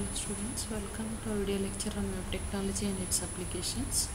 Hello students, welcome to our video lecture on web technology and its applications.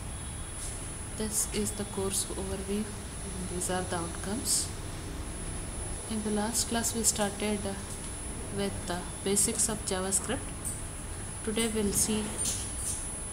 This is the course overview and these are the outcomes. In the last class we started with the basics of JavaScript. Today we'll see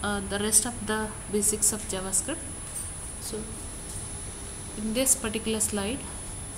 uh, the rest of the basics of JavaScript. So in this particular slide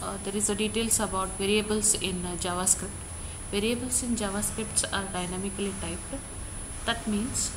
uh, there is a details about variables in uh, JavaScript. Variables in JavaScript are dynamically typed. That means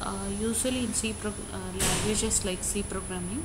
uh, usually in C uh, languages like C programming,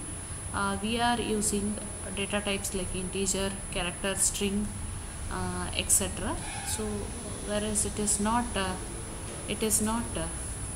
uh, we are using data types like integer, character, string, uh, etc. So whereas it is not it is not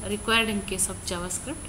required in case of JavaScript.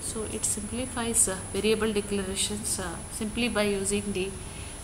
So it simplifies uh, variable declarations uh, simply by using the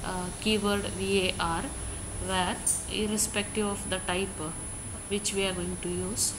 uh, keyword var where irrespective of the type uh, which we are going to use.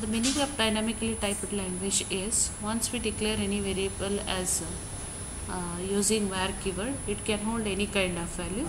The meaning of dynamically typed language is once we declare any variable as uh, uh, using var keyword it can hold any kind of value.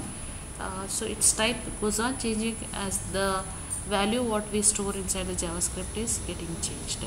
Uh, so its type goes on changing as the value what we store inside the javascript is getting changed.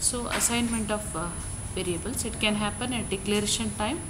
So assignment of uh, variables. It can happen at declaration time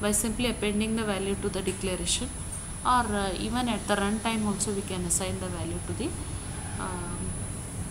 by simply appending the value to the declaration or uh, even at the runtime also we can assign the value to the um,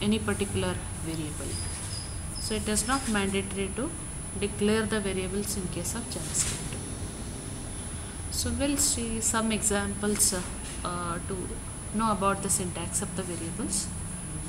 any particular variable. So it is not mandatory to declare the variables in case of javascript. So we'll see some examples uh, uh, to know about the syntax of the variables.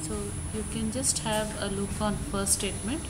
So you can just have a look on first statement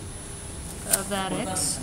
uh, var x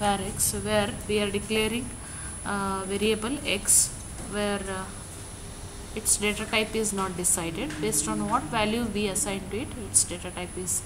var x where we are declaring uh, variable x where uh, its data type is not decided. Based on what value we assign to it its data type is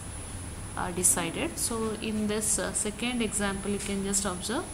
uh, decided. So in this uh, second example you can just observe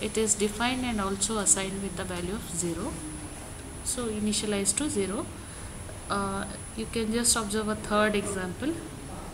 it is defined and also assigned with the value of 0 so initialized to 0 uh, you can just observe a third example.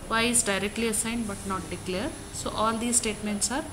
Y is directly assigned but not declared. So all these statements are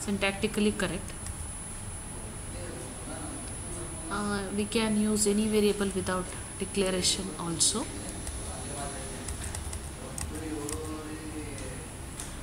syntactically correct uh, we can use any variable without declaration also.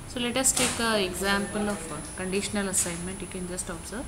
So let us take an example of a conditional assignment. You can just observe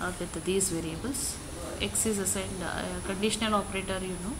uh, with these variables x is assigned uh, conditional operator you know.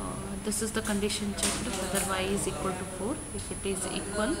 Uh, this is the condition checked whether y is equal to 4 if it is equal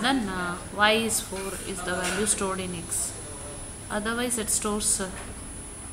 then uh, y is 4 is the value stored in x. Otherwise it stores uh,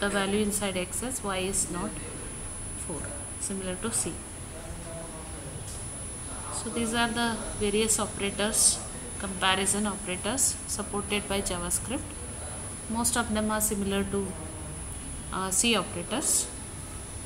the value inside x as y is not 4 similar to c. So these are the various operators comparison operators supported by javascript. Most of them are similar to uh, c operators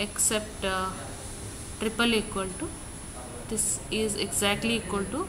except uh, triple equal to this is exactly equal to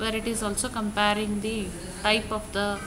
where it is also comparing the type of the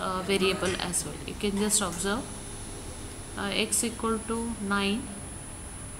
uh, variable as well. You can just observe uh, x equal to 9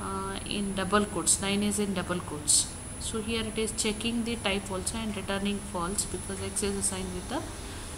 uh, in double quotes. 9 is in double quotes. So here it is checking the type also and returning false because x is assigned with the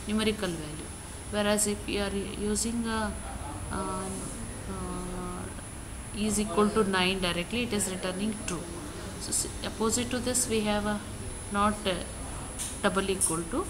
numerical value. Whereas if you are using a um, uh, is equal to 9 directly it is returning true. So opposite to this we have a not uh, double equal to.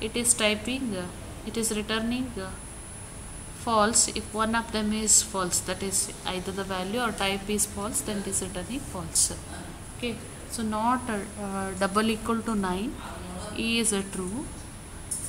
It is typing uh, it is returning uh, false. If one of them is false that is either the value or type is false then it is returning false. Okay. So not uh, double equal to 9 e is a true.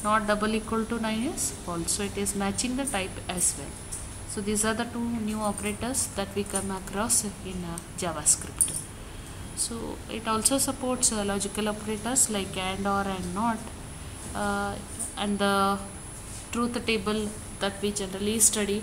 Not double equal to 9 is false. So it is matching the type as well. So these are the two new operators that we come across in uh, javascript. So it also supports uh, logical operators like and or and not. Uh, and the truth table that we generally study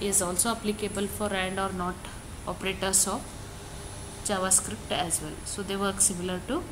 is also applicable for and or not operators of javascript as well. So they work similar to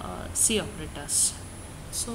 uh, c operators. So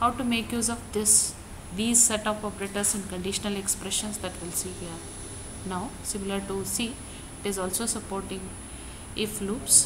how to make use of this these set of operators in conditional expressions that we'll see here now similar to c it is also supporting if loops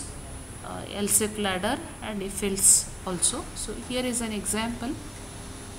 uh, else if ladder and if else also. So here is an example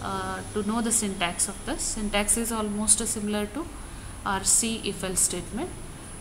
uh, to know the syntax of this. Syntax is almost similar to our c if else statement.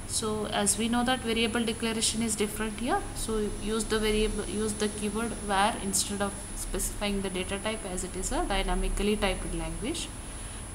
So as we know that variable declaration is different here so use the variable use the keyword var instead of specifying the data type as it is a dynamically typed language.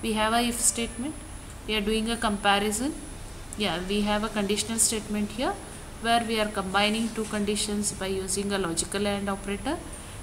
We have a if statement. We are doing a comparison. Yeah we have a conditional statement here where we are combining two conditions by using a logical AND operator.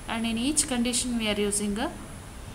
And in each condition we are using a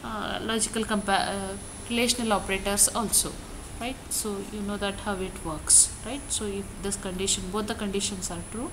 uh, logical uh, relational operators also right? So you know that how it works right? So if this condition both the conditions are true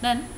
then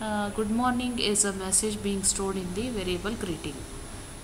uh, good morning is a message being stored in the variable greeting.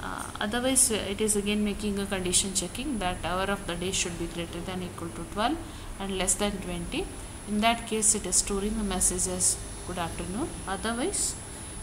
Uh, otherwise it is again making a condition checking that hour of the day should be greater than equal to 12 and less than 20 in that case it is storing the message as good afternoon. Otherwise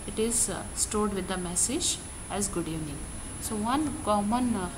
it is uh, stored with the message as good evening so one common uh,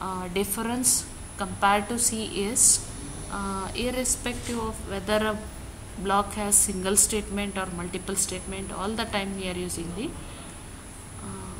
uh, difference compared to C is uh, irrespective of whether a block has single statement or multiple statement all the time we are using the uh,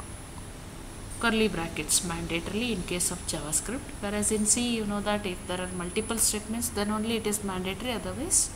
curly brackets mandatorily in case of JavaScript. Whereas in C you know that if there are multiple statements then only it is mandatory otherwise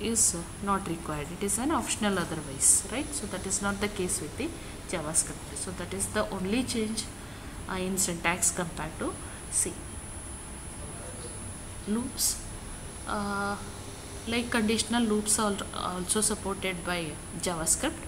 is not required. It is an optional otherwise right? So that is not the case with the JavaScript. So that is the only change uh, in syntax compared to C. Loops uh, like conditional loops are also supported by JavaScript.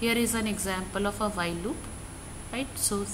Here is an example of a while loop right? So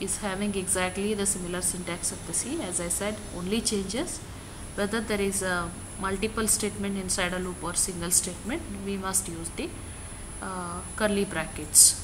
is having exactly the similar syntax of the C. As I said only changes. Whether there is a multiple statement inside a loop or single statement we must use the uh, curly brackets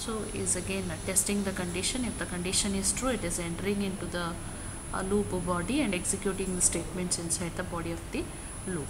so is again testing the condition. If the condition is true it is entering into the uh, loop body and executing the statements inside the body of the loop.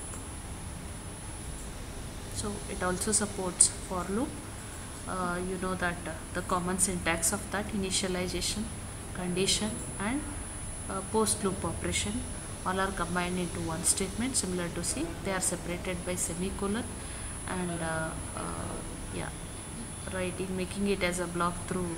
So it also supports for loop. Uh, you know that uh, the common syntax of that initialization condition and uh, post loop operation all are combined into one statement. Similar to C they are separated by semicolon and uh, uh, yeah writing making it as a block through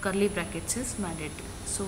curly brackets is mandatory. So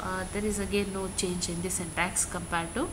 uh, there is again no change in the syntax compared to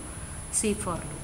C for loop.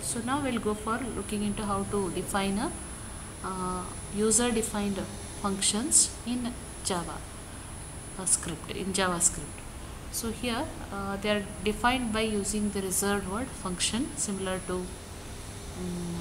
So now we'll go for looking into how to define a uh, user defined functions in Java script in JavaScript. So here uh, they are defined by using the reserved word function similar to um,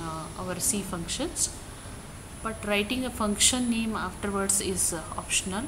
uh, our C functions but writing a function name afterwards is uh, optional.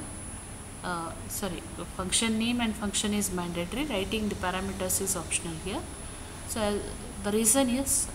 Uh, sorry function name and function is mandatory. Writing the parameters is optional here. So the reason is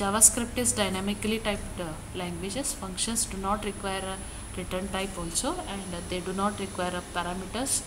JavaScript is dynamically typed uh, languages. Functions do not require a return type also and they do not require a parameters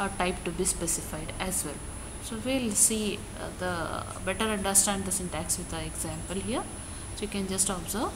or type to be specified as well. So we'll see uh, the better understand the syntax with the example here. So you can just observe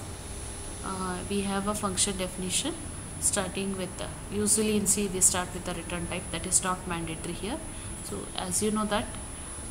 uh, we have a function definition starting with uh, usually in C we start with the return type that is not mandatory here. So as you know that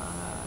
uh,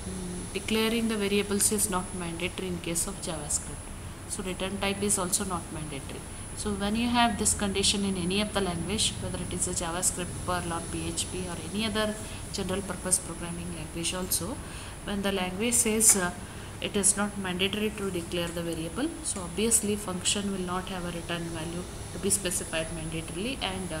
declaring the variables is not mandatory in case of JavaScript. So return type is also not mandatory. So when you have this condition in any of the language, whether it is a JavaScript, Perl or PHP or any other general purpose programming language also, when the language says uh, it is not mandatory to declare the variable, so obviously function will not have a return value to be specified mandatorily and uh,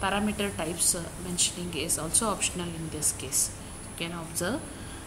parameter types uh, mentioning is also optional in this case. You can observe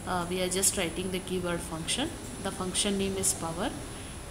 uh, we are just writing the keyword function. The function name is power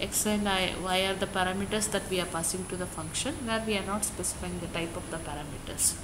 x and I, y are the parameters that we are passing to the function where we are not specifying the type of the parameters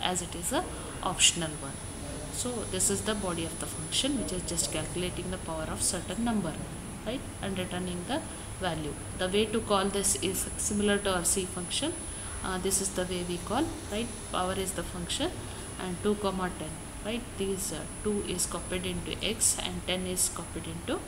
as it is a optional one. So this is the body of the function which is just calculating the power of certain number right and returning the value. The way to call this is similar to our C function. Uh, this is the way we call right power is the function and 2 comma 10 right these uh, 2 is copied into x and 10 is copied into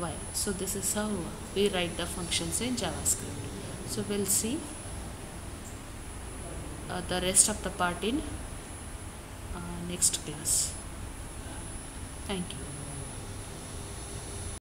y. So this is how we write the functions in JavaScript. So we'll see uh, the rest of the part in next class. Thank you.